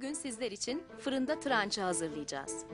Bugün sizler için fırında trança hazırlayacağız.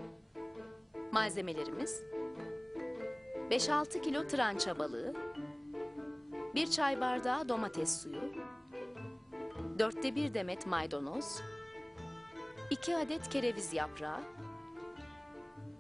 Malzemelerimiz 5-6 kilo trança balığı, 1 çay bardağı domates suyu, 4'te 1 demet maydanoz, 2 adet kereviz yaprağı,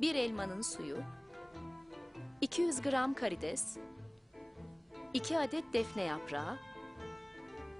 1 elmanın suyu, 200 gram karides, 2 adet defne yaprağı,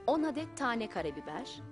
10 adet tane karabiber,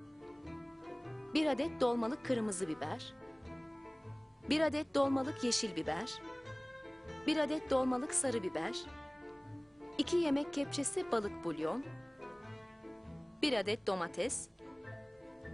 1 adet dolmalık kırmızı biber, 1 adet dolmalık yeşil biber, 1 adet dolmalık sarı biber, 2 yemek kepçesi balık bulyon, 1 adet domates,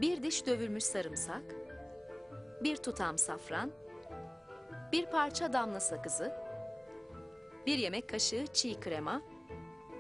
1 diş dövülmüş sarımsak, 1 tutam safran, 1 parça damla sakızı, 1 yemek kaşığı çiğ krema,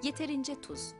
yeterince tuz.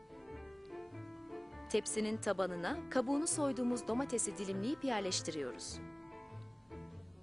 Tepsinin tabanına kabuğunu soyduğumuz domatesi dilimleyip yerleştiriyoruz.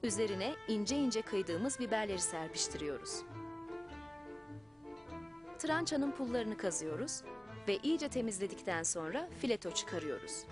Üzerine ince ince kıydığımız biberleri serpiştiriyoruz. Trançanın pullarını kazıyoruz ve iyice temizledikten sonra fileto çıkarıyoruz.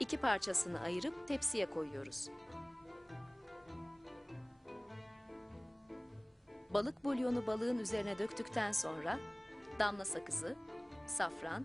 İki parçasını ayırıp tepsiye koyuyoruz. Balık bulyonu balığın üzerine döktükten sonra damla sakızı, safran,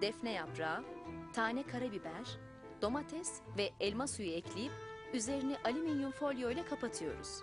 defne yaprağı, tane karabiber, domates ve elma suyu ekleyip üzerini alüminyum folyo ile kapatıyoruz.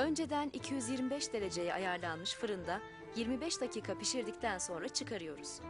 Önceden 225 dereceye ayarlanmış fırında 25 dakika pişirdikten sonra çıkarıyoruz.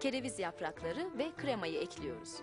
Kereviz yaprakları ve kremayı ekliyoruz.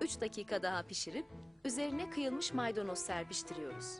3 dakika daha pişirip üzerine kıyılmış maydanoz serpiştiriyoruz.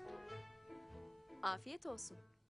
Afiyet olsun.